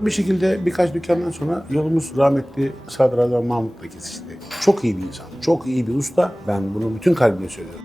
Bir şekilde birkaç dükkandan sonra yolumuz rahmetli Sadrazam Mahmut'la kesişti. Çok iyi bir insan, çok iyi bir usta. Ben bunu bütün kalbimle söylüyorum.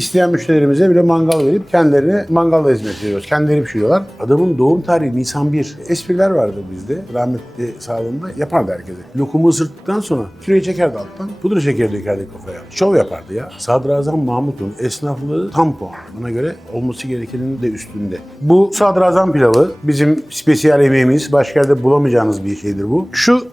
İsteyen müşterilerimize bile mangal verip kendilerine mangalla hizmet veriyoruz. Kendileri pişiriyorlar. Adamın doğum tarihi Nisan 1. Espriler vardı bizde. Rahmetli sağlığında yapardı herkese. Lokumu ısırttıktan sonra kiloyu çekerdi alttan. Pudra şekeri dökerdi kafaya. Şov yapardı ya. Sadrazam Mahmut'un esnaflığı tam puan. Bana göre olması gerekenin de üstünde. Bu sadrazam pilavı bizim spesiyel yemeğimiz. Başka yerde bulamayacağınız bir şeydir bu. Şu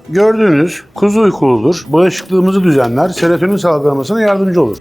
gördüğünüz kuzu uykuludur. Bağışıklığımızı düzenler. Serotonin salgılamasına yardımcı olur.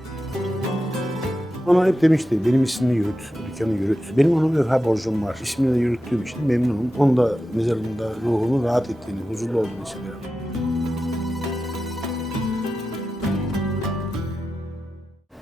Bana hep demişti, benim ismini yürüt, dükkanı yürüt. Benim ona bir ha borcum var. İsmini de yürüttüğüm için memnunum. Onun da mezarında ruhunun rahat ettiğini, huzurlu olduğunu hissediyorum.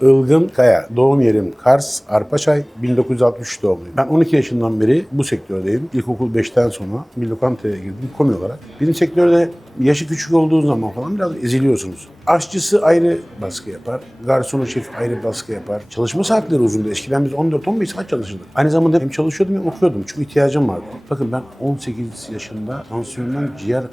Ilgın Kaya. Doğum yerim Kars, Arpaçay. 1963 doğumluyum. Ben 12 yaşından beri bu sektördeyim. İlkokul 5'ten sonra bir lokantaya girdim komi olarak. Bizim sektörde yaşı küçük olduğu zaman falan biraz eziliyorsunuz. Aşçısı ayrı baskı yapar. Garsonu şef ayrı baskı yapar. Çalışma saatleri uzundu. Eskiden biz 14-15 saat çalışırdık. Aynı zamanda hem çalışıyordum hem okuyordum. Çünkü ihtiyacım vardı. Bakın ben 18 yaşında tansiyondan ciğer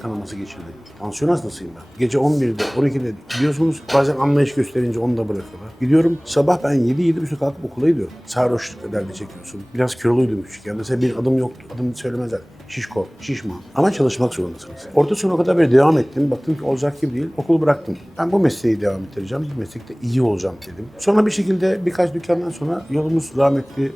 kanaması geçirdim. Tansiyon hastasıyım ben. Gece 11'de, 12'de gidiyorsunuz. Bazen anlayış gösterince onu da bırakıyorlar. Gidiyorum sabah ben 7-7.30 kalkıp okula gidiyorum. Sarhoşluk derdi çekiyorsun. Biraz kiloluydum küçükken. Mesela bir adım yoktu. Adım söylemezler. Şişko, şişman. Ama çalışmak zorundasınız. Orta sona kadar böyle devam ettim. Baktım ki olacak gibi değil. Okulu bıraktım. Ben bu mesleği devam ettireceğim. Bu meslekte iyi olacağım dedim. Sonra bir şekilde birkaç dükkandan sonra yolumuz rahmetli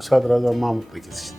Sadrazam Mahmut'la kesişti.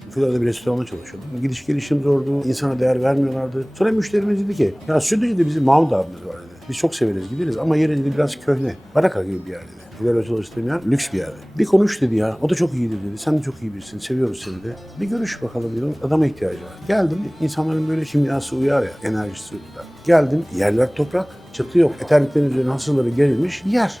Florya'da bir restoranda çalışıyordum. Gidiş gelişim zordu, insana değer vermiyorlardı. Sonra müşterimiz dedi ki, ya Sütlüce'de bizim Mahmut abimiz var dedi. Biz çok severiz, gideriz ama yeri dedi biraz köhne. Baraka gibi bir yer dedi. Florya'da çalıştığım yer lüks bir yerdi. Bir konuş dedi ya, o da çok iyidir dedi. Sen de çok iyi birisin, seviyoruz seni de. Bir görüş bakalım dedim, adama ihtiyacı var. Geldim, insanların böyle kimyası uyar ya, enerjisi uyar. Geldim, yerler toprak, çatı yok. Eterliklerin üzerine hasırları gerilmiş yer.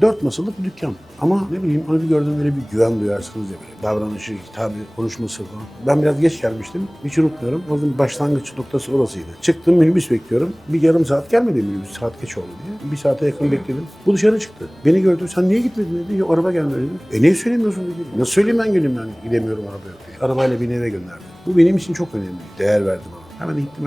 Dört masalık bir dükkan. Ama ne bileyim onu bir gördüm böyle bir güven duyarsınız ya böyle. Davranışı, hitabı, konuşması falan. Ben biraz geç gelmiştim. Hiç unutmuyorum. O başlangıç noktası orasıydı. Çıktım minibüs bekliyorum. Bir yarım saat gelmedi minibüs. Saat geç oldu diye. Bir saate yakın bekledim. Bu dışarı çıktı. Beni gördü. Sen niye gitmedin dedi. Yok araba gelmedi dedim. E niye söylemiyorsun dedi. Nasıl söyleyeyim ben geleyim ben gidemiyorum araba yok diye. Arabayla beni eve gönderdi. Bu benim için çok önemli. Değer verdi bana. Hemen gittim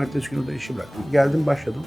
ertesi gün orada işi bıraktım. Geldim başladım.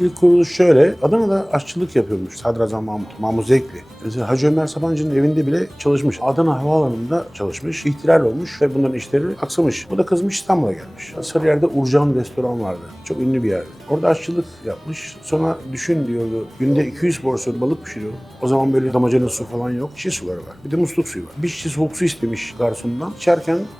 İlk kuruluş şöyle, Adana'da aşçılık yapıyormuş Sadrazam Mahmut, Mahmut Zevkli. Mesela Hacı Ömer Sabancı'nın evinde bile çalışmış. Adana Havaalanı'nda çalışmış, ihtilal olmuş ve bunların işleri aksamış. Bu da kızmış İstanbul'a gelmiş. Sarıyer'de Urcan restoran vardı. Çok ünlü bir yerdi. Orada aşçılık yapmış. Sonra düşün diyordu, günde 200 porsiyon balık pişiriyor. O zaman böyle damacana su falan yok. Şişe suları var. Bir de musluk suyu var. Bir şişe soğuk su istemiş garsondan. İçerken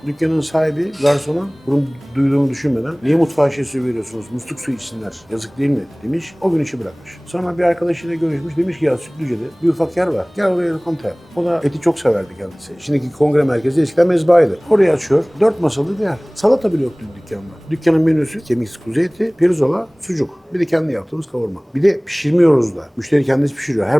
dükkanın sahibi garsona bunu duyduğunu düşünmeden niye mutfağa şişe suyu veriyorsunuz? Musluk suyu içsinler. Yazık değil mi? demiş. O gün işi bırakmış. Sonra bir arkadaşıyla görüşmüş. Demiş ki ya Sütlüce'de bir ufak yer var. Gel oraya lokanta yap. O da eti çok severdi kendisi. Şimdiki kongre merkezi eskiden mezbahaydı. Oraya açıyor. Dört masalı bir yer. Salata bile yoktu dükkanda. Dükkanın menüsü kemiksiz kuzu eti, pirzola, sucuk. Bir de kendi yaptığımız kavurma. Bir de pişirmiyoruz da. Müşteri kendisi pişiriyor. Her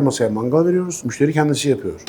masaya mangal veriyoruz. Müşteri kendisi yapıyor.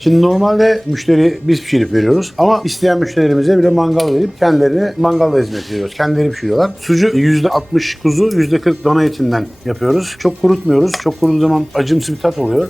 Şimdi normalde müşteri biz pişirip veriyoruz ama isteyen müşterilerimize bile mangal verip kendilerine mangalla hizmet veriyoruz. Kendileri pişiriyorlar. Sucu %60 kuzu, %40 dana etinden yapıyoruz. Çok kurutmuyoruz. Çok kuruduğu zaman acımsı bir tat oluyor.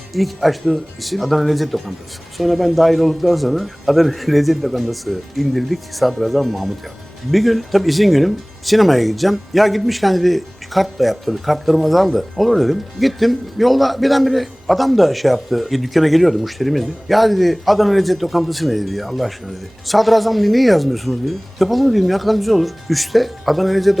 İlk açtığı isim Adana Lezzet Lokantası. Sonra ben dahil olduktan sonra Adana Lezzet Lokantası indirdik. Sadrazam Mahmut yaptı. Bir gün tabii izin günüm sinemaya gideceğim. Ya gitmişken dedi kart da yaptırdı. Kartlarım azaldı. Olur dedim. Gittim. Yolda birdenbire adam da şey yaptı. Dükkana geliyordu müşterimizdi. Ya dedi Adana Lezzet Lokantası ne dedi ya Allah aşkına dedi. Sadrazam niye yazmıyorsunuz dedi. Yapalım dedim ya kadar güzel olur. Üste Adana Lezzet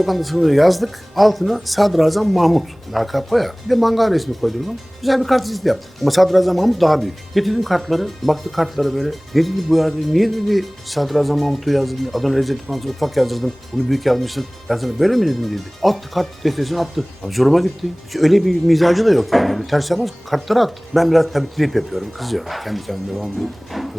Lokantası'nı yazdık. Altına Sadrazam Mahmut. Lakapı ya. Bir de mangal resmi koydurdum. Güzel bir kart çizdi yaptık. Ama Sadrazam Mahmut daha büyük. Getirdim kartları. Baktı kartlara böyle. Ne dedi bu ya dedi. Niye dedi Sadrazam Mahmut'u yazdın? Adana Lezzet Lokantası ufak yazdırdın. Bunu büyük yazmışsın. Ben sana böyle mi dedim dedi. Attı kart destesini attı. Abi zoruma gitti. Hiç öyle bir mizacı da yok yani. Bir ters yapmaz. Kartları attı. Ben biraz tabii trip yapıyorum. Kızıyorum. Kendi kendime devam ediyorum. O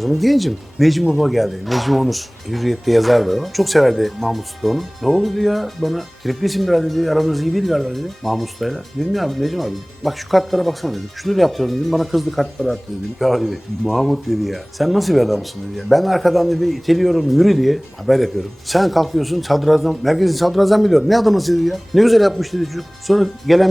zaman gencim. Necmi Baba geldi. Necmi Onur. Hürriyet'te yazardı o. Çok severdi Mahmut Usta onu. Ne oldu ya bana? Triplisin biraz dedi. Aranız iyi değil galiba dedi. Mahmut Usta'yla. Dedim ya abi Necmi abi. Bak şu kartlara baksana dedim. Şunu yaptırdım dedim. Bana kızdı kartları attı dedim. Ya dedi. Mahmut dedi ya. Sen nasıl bir adamsın dedi ya. Ben arkadan dedi iteliyorum yürü diye haber yapıyorum. Sen kalkıyorsun sadrazam, merkezin sadrazam biliyor. Ne Adana'sı dedi ya. Ne güzel yapmış dedi çocuk. Sonra gelen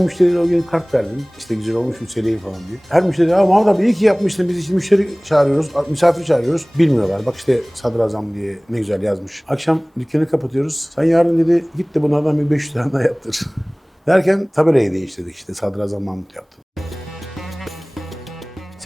müşteriye o gün kart verdim. İşte güzel olmuş seriyi falan diye. Her müşteri ya Mahmut abi iyi ki yapmışsın. Biz işte müşteri çağırıyoruz, misafir çağırıyoruz. Bilmiyorlar. Bak işte sadrazam diye ne güzel yazmış. Akşam dükkanı kapatıyoruz. Sen yarın dedi git de bunlardan bir 500 tane daha yaptır. Derken tabelayı değiştirdik işte Sadrazam Mahmut yaptı.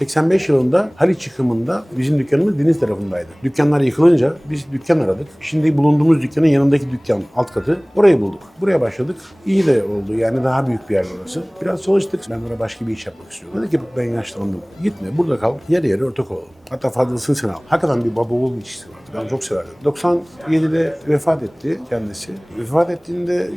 85 yılında Haliç yıkımında bizim dükkanımız deniz tarafındaydı. Dükkanlar yıkılınca biz dükkan aradık. Şimdi bulunduğumuz dükkanın yanındaki dükkan alt katı. Orayı bulduk. Buraya başladık. İyi de oldu yani daha büyük bir yer orası. Biraz çalıştık. Ben orada başka bir iş yapmak istiyorum. Dedi ki ben yaşlandım. Gitme burada kal. Yarı yarı ortak olalım. Hatta fazlasını sen al. Hakikaten bir baba oğul ilişkisi vardı. Ben çok severdim. 97'de vefat etti kendisi. Vefat ettiğinde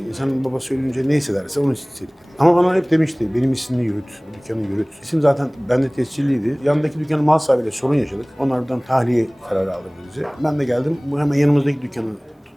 insanın babası ölünce ne hissederse onu hissettim. Ama bana hep demişti benim ismini yürüt, dükkanı yürüt. İsim zaten bende tescilliydi. Yanındaki dükkanın mal sahibiyle sorun yaşadık. Onlardan tahliye kararı aldı bizi. Ben de geldim. Bu hemen yanımızdaki dükkanı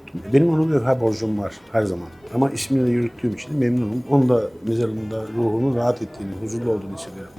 tuttum. Benim ona bir vefa borcum var her zaman. Ama ismini de yürüttüğüm için memnunum. Onun da mezarında ruhunun rahat ettiğini, huzurlu olduğunu hissediyorum.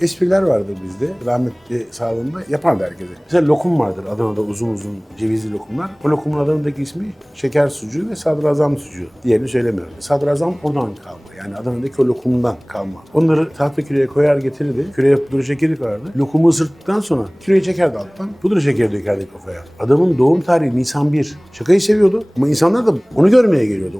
Espriler vardır bizde. Rahmetli sağlığında yapardı herkese. Mesela lokum vardır Adana'da uzun uzun cevizli lokumlar. O lokumun Adana'daki ismi şeker sucuğu ve sadrazam sucuğu. Diğerini söylemiyorum. Sadrazam oradan kalma. Yani Adana'daki o lokumdan kalma. Onları tahta küreye koyar getirirdi. Küreye pudra şekeri koyardı. Lokumu ısırttıktan sonra küreyi çekerdi alttan. Pudra şekeri dökerdi kafaya. Adamın doğum tarihi Nisan 1. Şakayı seviyordu ama insanlar da onu görmeye geliyordu.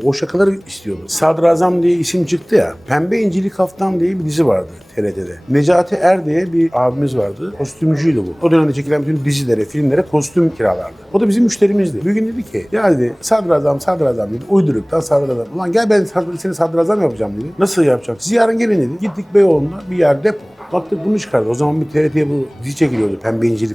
O şakaları istiyordu. Sadrazam diye isim çıktı ya. Pembe İncili Kaftan diye bir dizi vardı TRT'de. Necati Er diye bir abimiz vardı. Kostümcüydü bu. O dönemde çekilen bütün dizilere, filmlere kostüm kiralardı. O da bizim müşterimizdi. Bir gün dedi ki ya dedi sadrazam sadrazam dedi. Uyduruktan sadrazam. Ulan gel ben seni sadrazam yapacağım dedi. Nasıl yapacak? Siz yarın gelin dedi. Gittik Beyoğlu'na bir yer depo. Baktık bunu çıkardı. O zaman bir TRT'ye bu dizi çekiliyordu Pembe İncili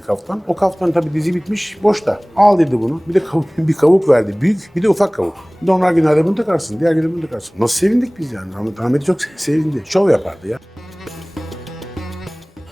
Kaftan. O kaftan tabii dizi bitmiş boşta. Al dedi bunu. Bir de kavuk, bir kavuk verdi. Büyük bir de ufak kavuk. Normal günlerde bunu takarsın. Diğer günlerde bunu takarsın. Nasıl sevindik biz yani. Rahmet, Rahmetli çok sevindi. Şov yapardı ya.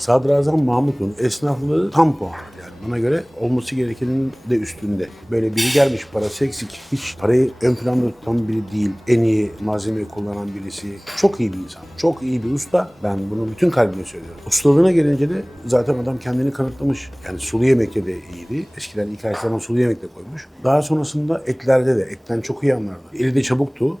Sadrazam Mahmut'un esnaflığı tam puan. Yani bana göre olması gerekenin de üstünde. Böyle biri gelmiş parası eksik. Hiç parayı ön planda tutan biri değil. En iyi malzemeyi kullanan birisi. Çok iyi bir insan. Çok iyi bir usta. Ben bunu bütün kalbimle söylüyorum. Ustalığına gelince de zaten adam kendini kanıtlamış. Yani sulu yemekte de iyiydi. Eskiden zaman sulu yemekte koymuş. Daha sonrasında etlerde de etten çok iyi anlardı. Eli de çabuktu.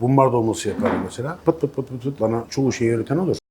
Bumbar dolması yapardı mesela. Pıt pıt pıt pıt pıt. Bana çoğu şeyi öğreten olur.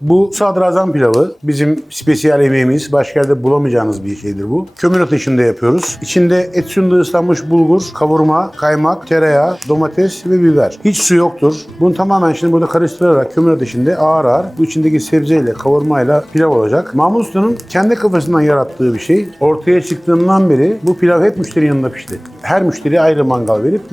Bu sadrazam pilavı bizim spesiyel yemeğimiz. Başka yerde bulamayacağınız bir şeydir bu. Kömür ateşinde yapıyoruz. İçinde et sünde ıslanmış bulgur, kavurma, kaymak, tereyağı, domates ve biber. Hiç su yoktur. Bunu tamamen şimdi burada karıştırarak kömür ateşinde ağır ağır bu içindeki sebzeyle, kavurmayla pilav olacak. Mahmut Usta'nın kendi kafasından yarattığı bir şey. Ortaya çıktığından beri bu pilav hep müşterinin yanında pişti. Her müşteriye ayrı mangal verip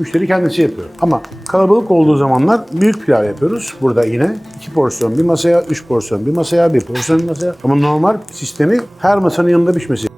müşteri kendisi yapıyor. Ama kalabalık olduğu zamanlar büyük pilav yapıyoruz. Burada yine iki porsiyon bir masaya, üç porsiyon bir masaya, bir porsiyon bir masaya. Ama normal sistemi her masanın yanında pişmesi.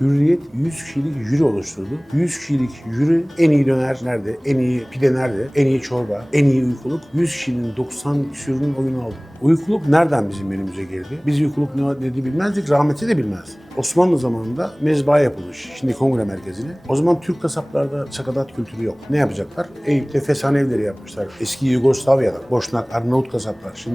Hürriyet 100 kişilik jüri oluşturdu. 100 kişilik jüri en iyi döner nerede, en iyi pide nerede, en iyi çorba, en iyi uykuluk. 100 kişinin 90 küsürünün oyunu aldı. Uykuluk nereden bizim menümüze girdi? Biz uykuluk ne dediği bilmezdik, rahmetli de bilmez. Osmanlı zamanında mezba yapılmış, şimdi kongre merkezine. O zaman Türk kasaplarda sakatat kültürü yok. Ne yapacaklar? Eyüp'te fesane evleri yapmışlar. Eski Yugoslavya'da, Boşnak, Arnavut kasaplar. Şimdi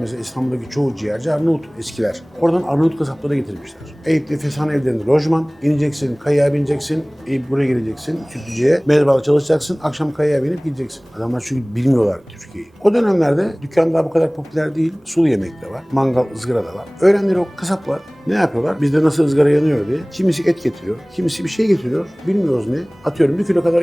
mesela İstanbul'daki çoğu ciğerci Arnavut eskiler. Oradan Arnavut kasaplara getirmişler. Eyüp'te fesane evlerinde lojman, ineceksin, kayaya bineceksin, Eyüp buraya geleceksin, sütlücüye, mezbada çalışacaksın, akşam kayaya binip gideceksin. Adamlar çünkü bilmiyorlar Türkiye'yi. O dönemlerde dükkan daha bu kadar popüler değil. Sulu de var, mangal, ızgara da var. Öğrenleri o kasaplar ne yapıyorlar? Bizde nasıl ızgara yanıyor diye. Kimisi et getiriyor, kimisi bir şey getiriyor. Bilmiyoruz ne. Atıyorum bir kilo kadar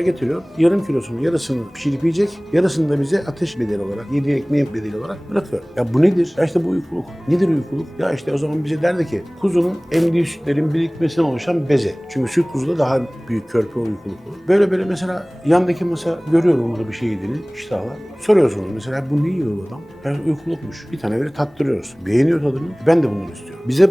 getiriyor. Yarım kilosunun yarısını pişirip yiyecek. Yarısını da bize ateş bedeli olarak, yediği ekmeğin bedeli olarak bırakıyor. Ya bu nedir? Ya işte bu uykuluk. Nedir uykuluk? Ya işte o zaman bize derdi ki kuzunun emdiği sütlerin birikmesinden oluşan beze. Çünkü süt kuzuda daha büyük körpe uykuluk olur. Böyle böyle mesela yandaki masa görüyorum burada bir şey yediğini iştahla. Soruyorsunuz mesela bu ne yiyor adam? Ya uykulukmuş. Bir tane böyle tattırıyoruz. Beğeniyor tadını. Ben de bunları istiyorum. Bize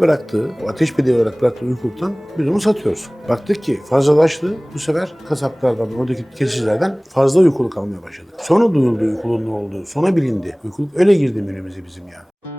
bıraktığı, ateş bedeli olarak bıraktığı uykuluktan biz onu satıyoruz. Baktık ki fazlalaştı. Bu sefer kasaplardan, oradaki kesicilerden fazla uykuluk almaya başladık. Sonra duyuldu uykuluğun ne olduğu. Sonra bilindi. Uykuluk öyle girdi menümüze bizim yani.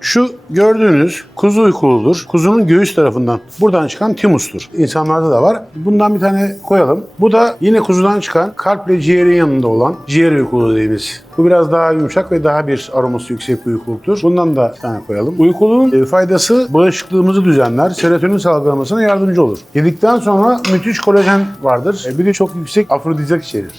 Şu gördüğünüz kuzu uykuludur. Kuzunun göğüs tarafından buradan çıkan timustur. İnsanlarda da var. Bundan bir tane koyalım. Bu da yine kuzudan çıkan kalple ciğerin yanında olan ciğer uykulu dediğimiz. Bu biraz daha yumuşak ve daha bir aroması yüksek bir uykuluktur. Bundan da bir tane koyalım. Uykuluğun e, faydası bağışıklığımızı düzenler, serotonin salgılamasına yardımcı olur. Yedikten sonra müthiş kolajen vardır. E, Bir de çok yüksek afrodizyak içerir.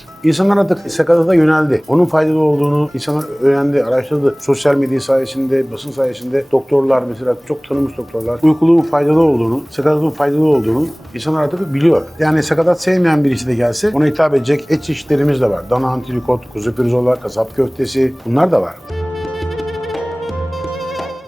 İnsanlar artık sakatata yöneldi. Onun faydalı olduğunu insanlar öğrendi, araştırdı. Sosyal medya sayesinde, basın sayesinde doktorlar mesela çok tanınmış doktorlar uykuluğun faydalı olduğunu, sakatatın faydalı olduğunu insanlar artık biliyor. Yani sakatat sevmeyen birisi de gelse ona hitap edecek et çeşitlerimiz de var. Dana antrikot, kuzu pirzola, kasap köftesi bunlar da var.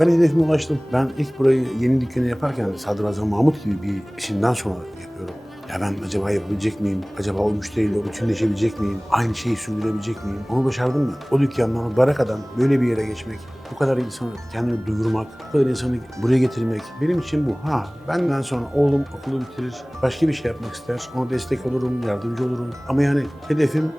Ben hedefime ulaştım. Ben ilk burayı yeni dükkanı yaparken Sadrazam Mahmut gibi bir işinden sonra yapıyorum. Ya ben acaba yapabilecek miyim? Acaba o müşteriyle bütünleşebilecek miyim? Aynı şeyi sürdürebilecek miyim? Onu başardım mı? O dükkandan, barakadan böyle bir yere geçmek, bu kadar insanı kendini duyurmak, bu kadar insanı buraya getirmek benim için bu. Ha benden sonra oğlum okulu bitirir, başka bir şey yapmak ister. Ona destek olurum, yardımcı olurum. Ama yani hedefim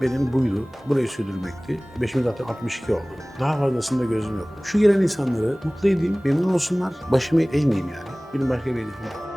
benim buydu. Burayı sürdürmekti. Beşim zaten 62 oldu. Daha fazlasında gözüm yok. Şu gelen insanları mutlu edeyim, memnun olsunlar. Başımı eğmeyeyim yani. Benim başka bir hedefim yok.